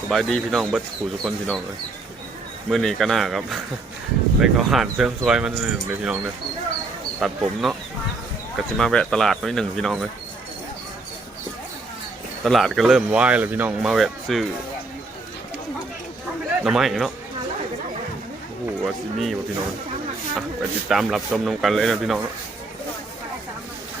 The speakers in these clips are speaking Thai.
สบายดีพี่น้องเบิดผู้ทุกคนพี่น้องเลยมื้อนี้ก็น่าครับได้ข้าหานเสริมสวยมันหนึ่งเลยพี่น้องเลยตัดผมเนาะก็สิมาแวะตลาดไว้หนึ่งพี่น้องเลยตลาดก็เริ่มว่ายแล้วพี่น้องมาแวะซื้อหน้ำไม้เนาะโอ้โหซิมี่ว่าพี่น้องอะไปติดตามรับชมนำกันเลยนะพี่น้อง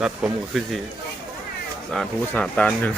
ตัดผมก็คือสิสาธุสาตานหนึ่ง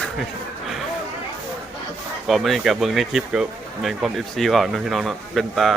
ก่อนมันนี่กับเบิ่งในคลิปก็แบ่งความ FC ก่อนเนาะพี่น้องเนาะเป็นตา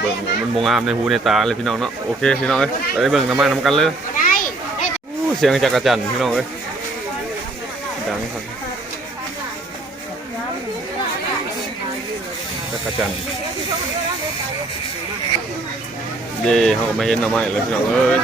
เบิ่งมันบ่งามในหูในตาเลยพี่น้องเนาะโอเคพี่น้องเอ้ยไปเบิ่งน้ำมันน้ำกันเลยได้ได้อู้เสียงจักรจันทร์พี่น้องเอ้ยดังครับจักรจันทร์เย่เขาก็มาเห็นหน้ำไม้เลยพี่น้องเอ้ย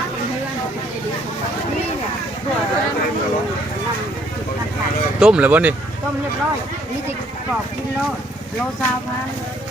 ต้มเลยบ่นี่ ต้มเรียบร้อยนี่จะกรอบกินโลโลซาวพัน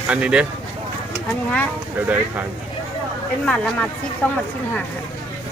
อันนี้เด้อันนี้ฮะ เดี๋ยวได้ขายเป็นหมันละหมัดซิกต้องหมัดซิมหา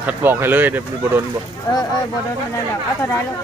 คัดบอกให้เลยเดี๋ยวบ่โดนบ่เออเออโบโดนอะไรหรอกเอาเท่าไรลูก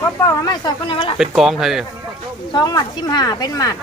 ก็เป่ามาไม่สองคนในวันละเป็นกองไทยเนี่ยสองหมัดซิมหาเป็นหมัด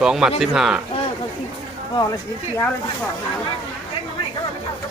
สองหมัดสิบห้าเออเขาสิบอกเลยสิเขียวเลยสิบอกหา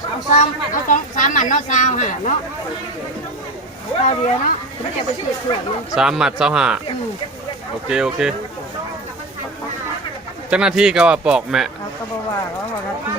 เอาสามเอาสองสามหมัดเนาะซาวหาเนาะ ซาวเดียวเนาะถึงจะไปเสียเสือมันสามหมัดเจ้าห้าอืมโอเคโอเคเจ้าหน้าที่ก็ว่าปอกแม่เขาก็บอกว่าเขาบอกว่าที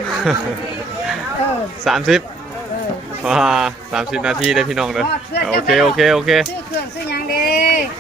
เออสามสิบเออว้าสามสิบนาทีได้พี่น้องเลยทอดเพื่อโอจะเคโอเคโอเคซื้อเครื่องซื้อหยังเด้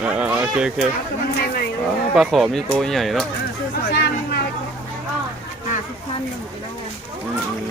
เออเออโอเคโอเคคือมันใหม่ๆว้าเนาะปลาขอมีตัวใหญ่เนาะซื้อซ้ำมาห้าสิบพันหนึ่งไปแล้วอืมอืม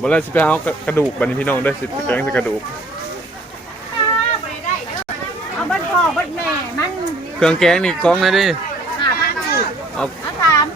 บ่แล้วสิไปเอากระดูกบัดนี้พี่น้องเด้อสิไปแกงใส่กระดูก เอาบัดพ่อบัดแม่มัน เครื่องแกงนี่กองไหนดิห้าพันสี่เอาเอาสาม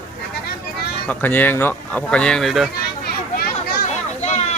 ผักขะแยงเนาะเอาผักขะแยงเลยเด้อ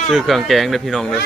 ซื้อเครื่องแกงเด้อพี่น้องเด้อ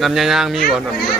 น้ำยาย่างมีบ่น้ำยา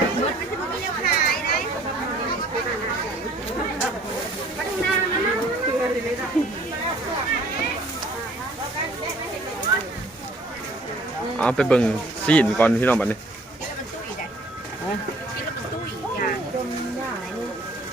เอาไปเบิ่งซีนก่อนพี่น้องบัดนี้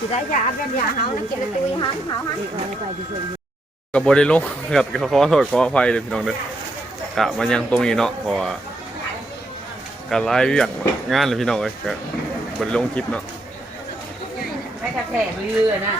สิได้ยาเป็นยาเฮาแล้วกินแล้วตุยเฮาเฮาฮะก็บ่ได้ลงครับขอโทษขออภัยเลยพี่น้องเด้อกะมันยังตรงนี้เนาะเพราะว่าการไลฟ์อย่างงานเลยพี่น้องเอ้ยก็บ่ได้ลงคลิปเนาะไม่กระแทกเรือนะ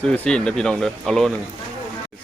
ซื้อซีนเด้อพี่น้องเด้อเอาโลหนึง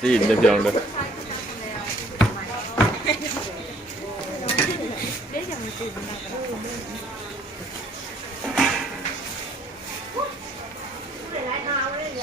ซีนเด้อพี่น้องเด้อ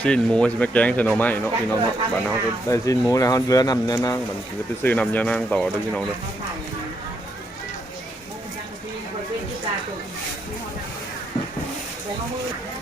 ซีนหมูสิมแกงใส่หน่อไม้เนาะพี่น้องเนาะบ้านเฮาก็ได้ซีนหมูแล้วเฮาเหลือนำยานางบัดจะไปซื้อนำยานางต่อด้อพี่น้องเด้อ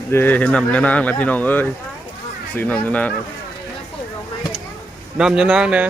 เดเห็นนำยานางแล้วพี่น้องเอ้ยซื้อนำยานางนำยานางเนี่ย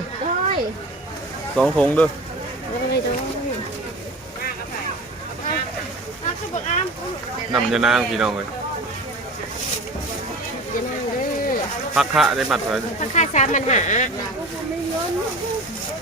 สองถงเด้อด้วยนำยานางพี่น้องเลย จะนั่งเด้อ พักคะได้บัตรเลยราคาสามมันหา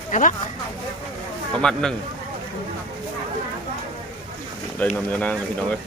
เอาปะประมาณหนึ่งได้นำยานางเลยพี่น้องเอ้ย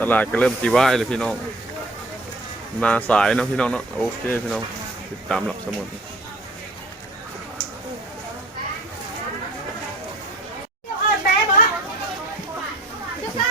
ตลาดก็เริ่มตีว่ายเลยพี่น้อง มาสายเนาะพี่น้องเนาะโอเคพี่น้องติดตามหลับสมุน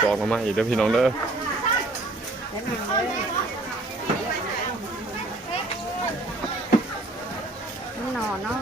จองมาอีกเด้อพี่น้องเด้อมันนอนเนาะ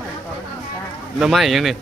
น้ำไม้ยังนี่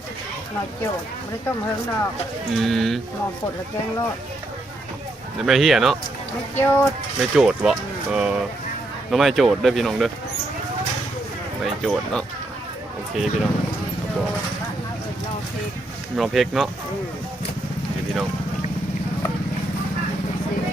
หน่อโจดไม่ได้ต้มเฮิงดอกอืมหมอปดแล้วแกงโลดน้ำไม้เฮียเนาะไม่โจดไม่โจทย์บ่เออน้ำไม้โจทย์เด้อพี่น้องเด้อไม่โจทย์เนาะโอเคพี่น้องครับบอกรอเพกเนาะนี่พี่น้องสิ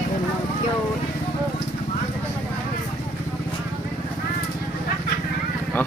เป็นหน่อโจดเอา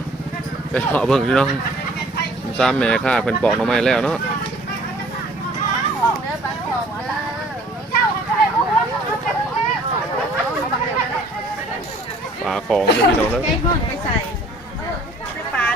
ไปรอเบิ่งพี่น้องซ้ำแม่ค่ะเพิ่นปอกหน้ำไม้แล้วเนาะฝาของเด้อพี่น้องเด้อแกงห่อนไปใส่ใส่ปลา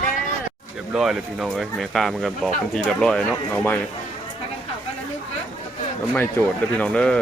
เรียบร้อยเลยพี่น้องเอ้ยแม่ค้ามันก็บอกทันทีเรียบร้อยเนาะเอาไม้น้ำไม้โจทย์เด้อพี่น้องเด้อ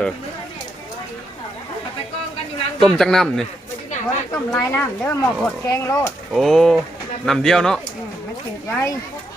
ต้มจักน้ำนี่โอ้ยต้มลายน้ำเด้อหมอขดแกงโลดโอ้น้ำเดียวเนาะ อืมมันจืดไว้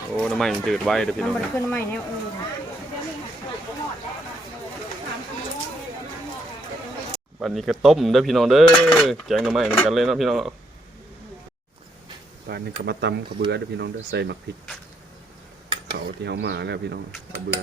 โอ้น้ำไม้มันจืดไว้เด้อพี่มัน้นองบ่ได้ขึ้นไม่แนวอื่นวันนี้ก็ต้มเด้อพี่น้องเด้อ แกงหน้ำไม้เหมือนกันเลยเนาะพี่น้องบ้านนี้ก็มาตำข้าวเบื่อเด้อพี่น้องเด้อ ใส่หมักพริกเขาที่เขามาแล้วพี่น้องข้าวเบื่อ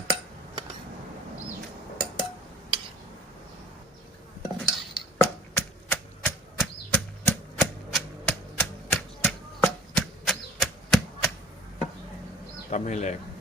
ตำให้แหลก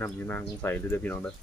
นำอยี่นางใส่เด้อพี่น้องเด้อ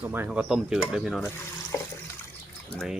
หน่อไม้เขาก็ต้มจืดเด้พี่น้องเด้อนี่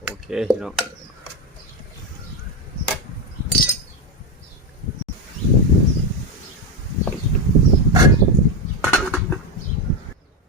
โอเค พี่น้อง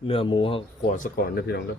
เนื้อหมูเขาขวดสะก่อนนะพี่น้องเด้อ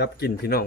ดับกลิ่นพี่น้อง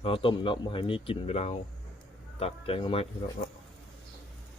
เอาต้มเนาะมาให้มีกลิ่นเวลาตักแกงเอาไม้พี่น้องเนาะ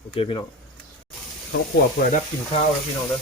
โอเคพี่น้องเขาขวบเผื่อดับกลิ่นข้าวแล้วพี่น้องเด้อ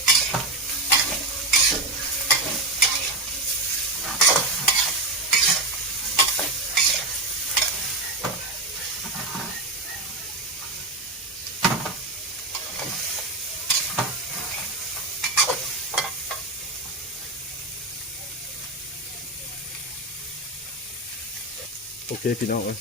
โอเคพี่น้องเอ้ย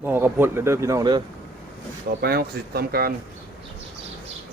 หม้อกระพดเลยเด้อพี่น้องเด้อต่อไปเราสิทำการ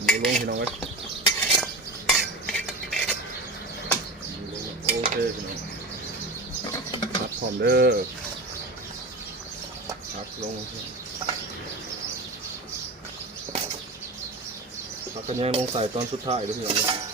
หมูลงพี่น้องไว้ยโอเคพี่น้องพักพร้อมเด้อพักลงพักกันยังลงใส่ตอนสุดท้ายเด้อพี่น้อง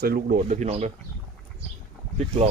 ใส่ลูกโดดเด้อพี่น้องเด้อพิกล้อ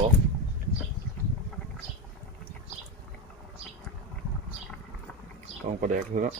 ต้องประแดกเถอะ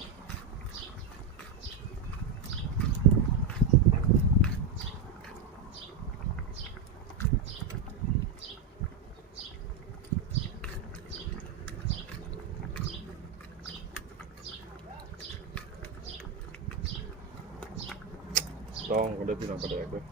ต้องก็ได้อพี่น้องประแดกด้วย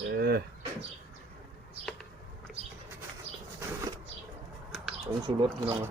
เอ๊ะผงชูรสพี่น้องนะ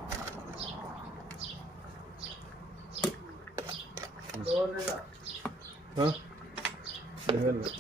ฮะเดินเลย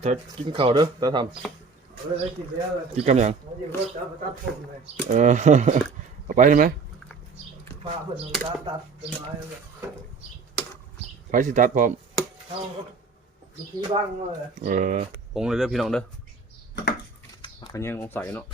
เธอกินข้าวเด้อเธอทำเอาเลยกินแล้วเลยกินกับหยังผมยิงรถจับตัดผมเลยเออเอาไปได้ไหมฟ้าเพิ่นตัดตัดเป็นไม้เลยไปสิตัดพร้อม ชี้บ้งเออผงเลยเด้อพี่น้องเด้อขันยังลงใส่เนาะ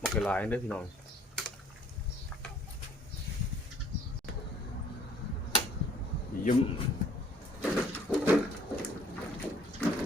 บอกหลายเด้อพี่น้องยิ้ม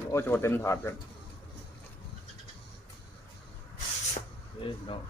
โอ้จะเต็มถาดกันเอ๊ะน้อง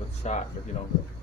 รสชาติเด้อพี่น้องเด้อ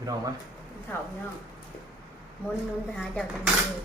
พี่น้องมาเถาเนาะมุนมุนไปหาเจ้าจังเลย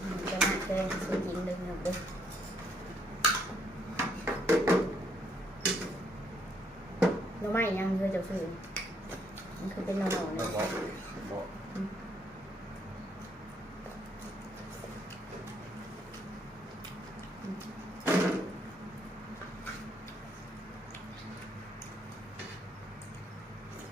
อืมจะมาแกงสุกินดึงเนาะเด้อหน่อไม้ยังเคยจะซื้อมันคือเป็นหน่อๆบเนาะอกบอก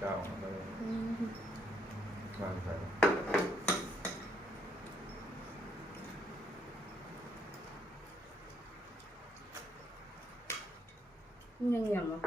เจ้าเอาไป อืม วางใส่ มัน ยังยังวะ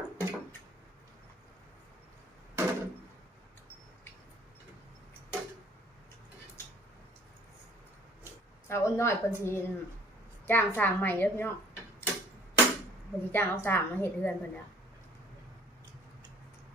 เราอ้นน้อยคนสิจ้างสร้างใหม่เด้อพี่น้องคนสิจ้างเอาสร้างมาเฮ็ดเรือนเพิ่นน่ะ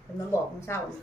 เพิ่นมาบอกมื้อเช้านี่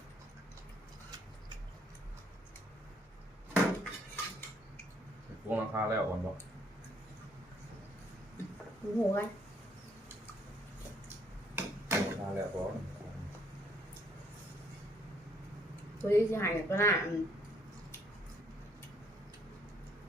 พวงราคาแล้วก่อนบอกรู้หูไว้ ราคาแล้วก่อนตัวที่สิใหายก็น่าอืม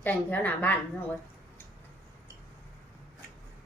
แต่งแถวหน้าบ้านพี่น้องเว้ย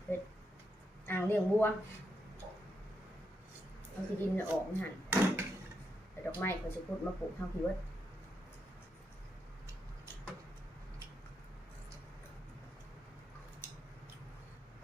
เฮ็ดอ่างเลี้ยงบัวเอาที่ดินเนี่ยออกนี่หั่นแต่ดอกไม้เขาสิพุดมาปลูกทางผิว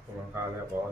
พวงราคาแล้วก่อน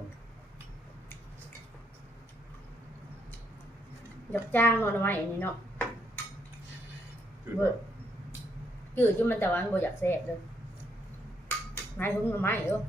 ดอกจ้างเนาะดอกไม้อันนี้เนาะคือเบิดจืดจุมันแต่ว่ามันบ่อยากแซ่บเลยไม้ทุ่งดอกไม้เด้อ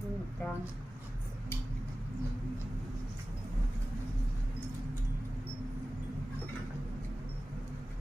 อืมจ้าง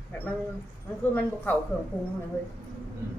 แบบมันมันคือมันบุกเขาเครื่องปรุงนะเฮ้ยอืม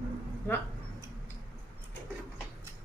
เนาะ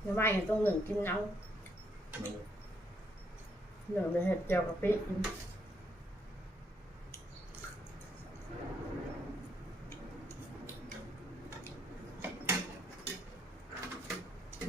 ดอกไม้เนี่ยต้องหนึ่งกินเอา มันหนึ่งเห็ดเจียวกะปิ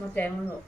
มาแกงมันหรอ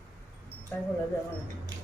ไปคนละเรื่องเลย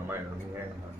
มาใหม่แล้วมีแห้งครับ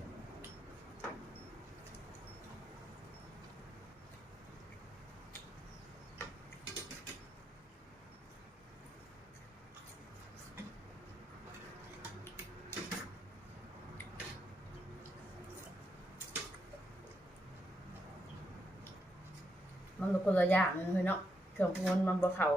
มันเป็คนละอย่างเลยเนาะเครื่องปรุงมันบ่เขา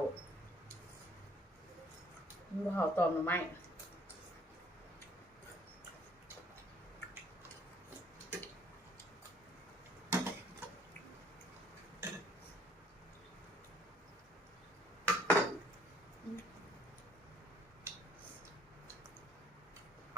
มันบ่เขาตอมหน่อไม้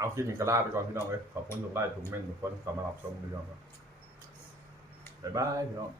เอาคลิปนี้ก็ลาไปก่อนพี่น้องเลยขอบคุณทุกไลค์ทุกเม้นทุกคนเข้ามารับชมพี่น้องครับบ๊ายบายพี่น้อง